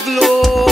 glory.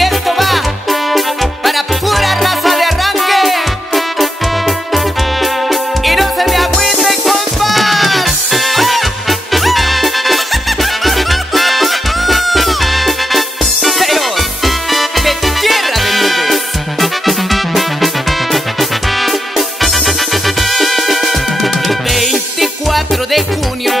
4 de junio.